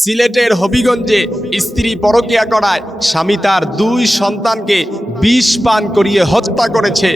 সিলেটের হবিগঞ্জে স্ত্রী পরকিয়া করায় স্বামী তার দুই সন্তানকে বিষ পান করিয়ে হত্যা করেছে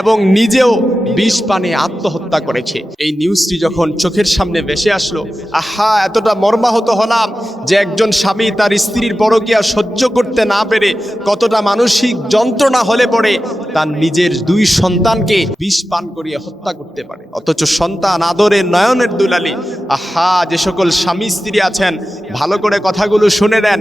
এবং নিজেও বিষ পানে আত্মহত্যা করেছে। এই নিউজটি যখন চোখের সামনে ভেসে আসলো, আহা, এতটা মর্মাহত হলাম যে একজন স্বামী তার স্ত্রীর পরকিয়া সহ্য করতে না পেরে কতটা মানসিক যন্ত্রণা হলে পড়ে, তার নিজের দুই সন্তানকে বিষ পান করিয়ে হত্যা করতে পারে। অথচ সন্তান আদরের নয়নের দুলালি আহা, যে সকল স্বামী স্ত্রী আছেন, ভালো করে কথাগুলো শুনে নেন।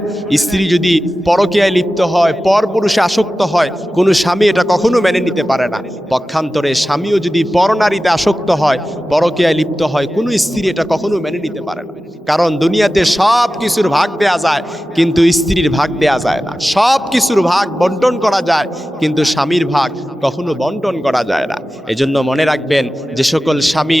স্ত্রী যদি পরকীয়ায় লিপ্ত হয় পর পুরুষে আসক্ত হয়, কোনো স্বামী এটা কখনো মেনে নিতে পারে না। পক্ষান্তরে স্বামীও যদি পরনারীতে আসক্ত হয়, পরকীয়ায় লিপ্ত হয়, কোনো স্ত্রী এটা কখনো মেনে নিতে পারে না। কারণ দুনিয়াতে সব কিছুর ভাগ দেয়া যায়, কিন্তু স্ত্রীর ভাগ দেয়া যায় না। সব কিছুর ভাগ বন্টন করা যায়, কিন্তু স্বামীর ভাগ কখনো বন্টন করা যায় না। এজন্য মনে রাখবেন, যে সকল স্বামী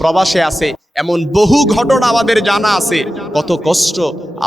প্রবাসে আছে এমন বহু ঘটনা আমাদের জানা আছে। কত কষ্ট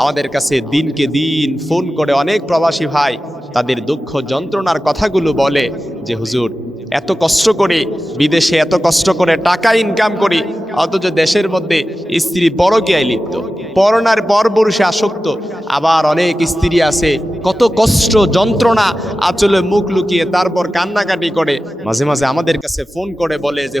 আমাদের কাছে দিনকে দিন ফোন করে অনেক প্রবাসী ভাই তাদের দুঃখ যন্ত্রণার কথাগুলো বলে যে, হুজুর, এত কষ্ট করে বিদেশে এত কষ্ট করে টাকা ইনকাম করি অথচ দেশের মধ্যে স্ত্রী পরকীয়ায় লিপ্ত। পরনার পরপুরুষে আসক্ত। আবার অনেক স্ত্রী আছে, কত কষ্ট, যন্ত্রণা, আচলে মুখ লুকিয়ে তারপর কান্নাকাটি করে। মাঝে মাঝে আমাদের কাছে ফোন করে বলে যে,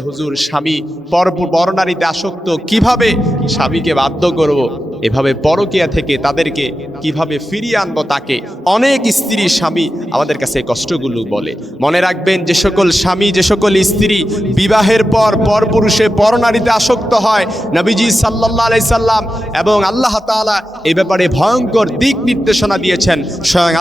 হুজুর, স্বামী পর পরনারীতে আসক্ত, কীভাবে স্বামীকে বাধ্য করব। এভাবে পরকিয়া থেকে তাদেরকে কীভাবে ফিরিয়ে আনব তাকে? অনেক স্ত্রী স্বামী আমাদের কাছে কষ্টগুলো বলে। মনে রাখবেন, যে সকল স্বামী, যে সকল স্ত্রী বিবাহের পর পরপুরুষে পরনারীতে আসক্ত হয় নবীজি সাল্লাহ আলাই সাল্লাম এবং আল্লাহ তালা এ ব্যাপারে ভয়ঙ্কর দিক নির্দেশনা দিয়েছেন। স্বয়ং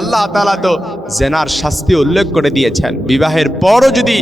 আল্লাহ তালা তো জেনার শাস্তি উল্লেখ করে দিয়েছেন। বিবাহের পরও যদি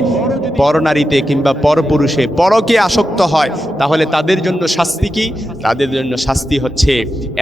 পরনারীতে কিংবা পরপুরুষে পরকে আসক্ত হয়, তাহলে তাদের জন্য শাস্তি কি? তাদের জন্য শাস্তি হচ্ছে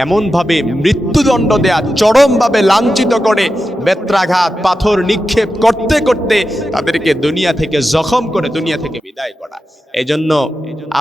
এমনভাবে মৃত্যুদণ্ড দেয়া, চরমভাবে লাঞ্ছিত করে, বেত্রাঘাত, পাথর নিক্ষেপ করতে করতে তাদেরকে দুনিয়া থেকে জখম করে, দুনিয়া থেকে বিদায় করা। এজন্য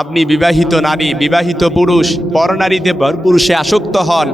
আপনি বিবাহিত নারী, বিবাহিত পুরুষ পরনারীতে পুরুষে আসক্ত হন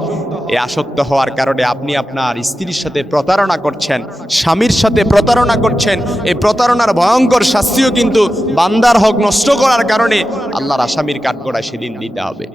এই আসক্ত হওয়ার কারণে আপনি আপনার স্ত্রীর সাথে প্রতারণা করছেন, স্বামীর সাথে প্রতারণা করছেন। এই প্রতারণার ভয়ঙ্কর শাস্তিও কিন্তু বান্দার হক নষ্ট করার কারণে আল্লাহর আসামির কাঠগড়া সেদিন দিতে হবে।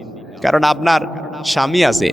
কারণ আপনার স্বামী আছে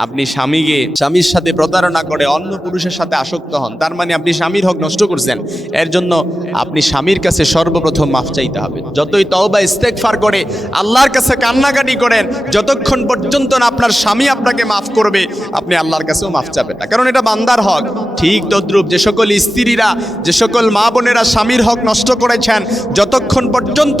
আপনি স্বামীকে স্বামীর সাথে প্রতারণা করে অন্য পুরুষের সাথে আসক্ত হন, তার মানে আপনি স্বামীর হক নষ্ট করছেন। এর জন্য আপনি স্বামীর কাছে সর্বপ্রথম মাফ চাইতে হবে। যতই তওবা, ইস্তেগফার করে আল্লাহর কাছে কান্নাকাটি করেন, যতক্ষণ পর্যন্ত না আপনার স্বামী আপনাকে মাফ করবে, আপনি আল্লাহর কাছেও মাফ চাবেন না। কারণ এটা বান্দার হক। ঠিক তদ্রুপ যে সকল স্ত্রীরা, যে সকল মা বোনেরা স্বামীর হক নষ্ট করেছেন, যতক্ষণ পর্যন্ত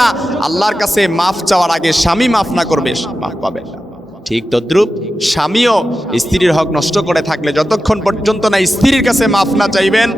না আল্লাহর কাছে মাফ চাওয়ার আগে স্বামী মাফ না করবে, মাফ পাবেন না। ঠিক তদ্রুপ স্বামীও স্ত্রীর হক নষ্ট করে থাকলে যতক্ষণ পর্যন্ত না স্ত্রীর কাছে মাফ না চাইবেন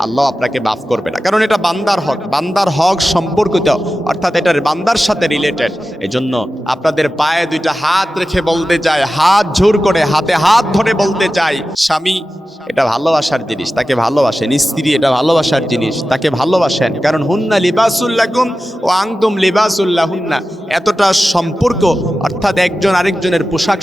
আল্লাহ আপনাকে মাফ করবে না। কারণ এটা বান্দার হক। বান্দার হক সম্পর্কিত। অর্থাৎ এটার বান্দার সাথে রিলেটেড এজন্য আপনাদের পায়ে দুইটা হাত রেখে বলতে চাই। হাত জোর করে, হাতে হাত ধরে বলতে চাই, স্বামী, এটা ভালোবাসার জিনিস। তাকে ভালোবাসেন। স্ত্রী, এটা ভালোবাসার জিনিস। তাকে ভালোবাসেন। কারণ হুন্না লিবাসুল্লাকুম ও আংতুম লিবাসুল্লাহ হুন্না এতটা সম্পর্ক, অর্থাৎ একজন আরেকজনের পোশাক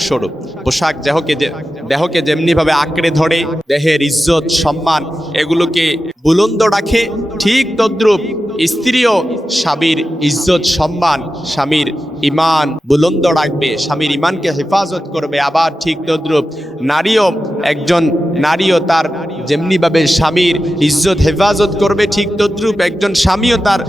স্বরূপ। পোশাক দেহকে যে দেহকে যেমনিভাবে আঁকড়ে ধরে দেহের ইজ্জত সম্মান এগুলোকে বুলন্দ রাখে ঠিক তদ্রূপ স্ত্রীও স্বামীর ইজ্জত, সম্মান, স্বামীর ইমান বুলন্দ রাখবে, স্বামীর ইমানকে হেফাজত করবে। আবার ঠিক তদ্রুপ নারীও একজন নারীও তার যেমনিভাবে স্বামীর ইজ্জত হেফাজত করবে, ঠিক তদ্রুপ একজন স্বামীও তার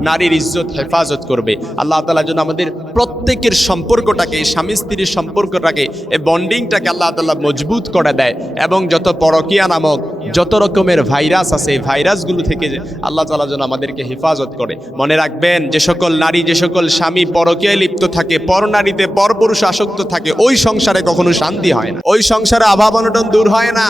নারীর ইজ্জত হেফাজত করবে। আল্লাহ তালা যেন আমাদের প্রত্যেকের সম্পর্কটাকে, স্বামী স্ত্রীর সম্পর্কটাকে এই বন্ডিংটাকে আল্লাহ তালা মজবুত করে দেয় এবং যত পরকিয়া নামক যত রকমের ভাইরাস আছে, এই ভাইরাসগুলো থেকে আল্লাহ তালা যেন আমাদেরকে হেফাজত করে। মনে রাখবেন, যে সকল নারী, যে সকল স্বামী পরকে লিপ্ত থাকে, পর নারীতে পরপুরুষ আসক্ত থাকে, ওই সংসারে কখনো শান্তি হয় না। ওই সংসারে অভাব অনটন দূর হয় না।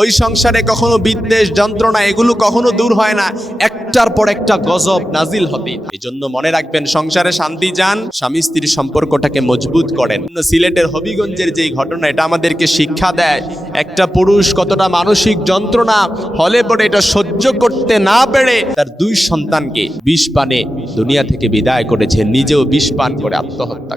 ওই সংসারে কখনো বিদ্বেষ, যন্ত্রণা এগুলো কখনো দূর হয় না। একটার পর একটা গজব নাজিল হতে এই জন্য মনে রাখবেন, সংসারে শান্তি যান স্বামী স্ত্রীর সম্পর্কটাকে মজবুত করেন। সিলেটের হবিগঞ্জের যেই ঘটনা, এটা আমাদেরকে শিক্ষা দেয়, একটা পুরুষ কতটা মানসিক যন্ত্রণা হলে পরে এটা সহ্য করতে না পেরে তার দুই সন্তানকে বিষ পানে দুনিয়া থেকে বিদায় করেছে, নিজেও বিষ পান করে আত্মহত্যা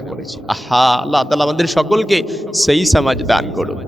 করেছে। আহা, আল্লাহ তালা আমাদের সকলকে সেই সমাজ দান করুন